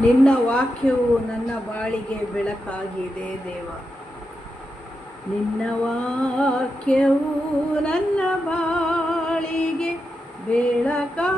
ನಿನ್ನ ವಾಕ್ಯವು ನನ್ನ ಬಾಳಿಗೆ ಬೆಳಕಾಗಿದೆ ದೇವ. ನಿನ್ನ ವಾಕ್ಯವು ನನ್ನ ಬಾಳಿಗೆ ಬೆಳಕಾಗಿದೆ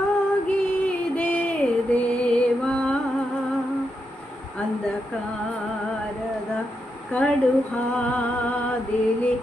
ದೇವಾ. ಅಂಧಕಾರದ ಕಡು ಹಾದಿಲಿ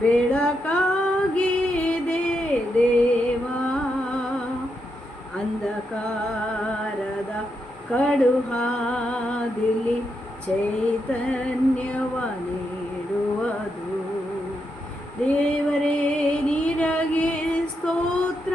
ಬೆಳಕಾಗಿದೆ ದೇವಾ, ಅಂಧಕಾರದ ಕಡುಹಾದಿಲಿ ಚೈತನ್ಯವ ನೀಡುವುದು ದೇವರೇ ನಿರಗೆ ಸ್ತೋತ್ರ.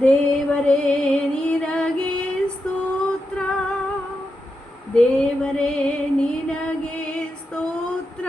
ದೇವರೇ ನಿರಗೆ ಸ್ತೋತ್ರ. ದೇವರೇ, ನಿನಗೆ ಸ್ತೋತ್ರ.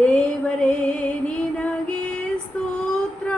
ದೇವರೇ, ನಿನಗೆ ಸ್ತೋತ್ರ.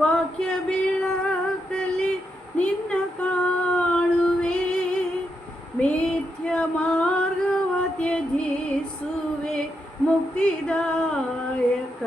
ವಾಕ್ಯ ಬೆಳಕಲ್ಲಿ ನಿನ್ನ ಕಾಣುವೆ. ಮಿಥ್ಯ ಮಾರ್ಗವ ತ್ಯಜಿಸುವೆ. ಮುಕ್ತಿದಾಯಕ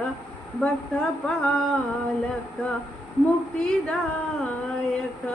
ಭಕ್ತ ಪಾಲಕ ಮುಕ್ತಿದಾಯಕ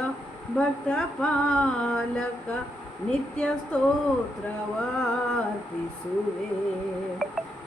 ಭಕ್ತ ಪಾಲಕ ನಿತ್ಯ ಸ್ತೋತ್ರವಾರ್ಪಿಸುವೆ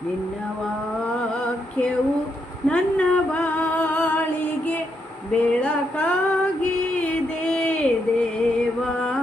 ನಿನ್ನ ವಾಕ್ಯವು ನನ್ನ ಬಾಳಿಗೆ ಬೆಳಕಾಗಿದೆ ದೇವಾ.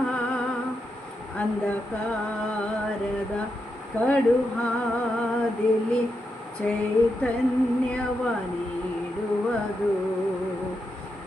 ಅಂಧಕಾರದ ಕಡು ಹಾದಿಲಿ ಚೈತನ್ಯವ ನೀಡುವುದು.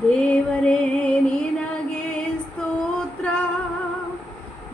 ದೇವರೇ, ನಿನಗೆ ಸ್ತೋತ್ರ.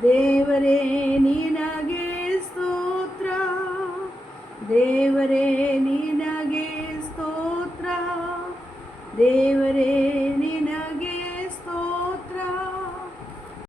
ದೇವರೇ, ನಿನಗೆ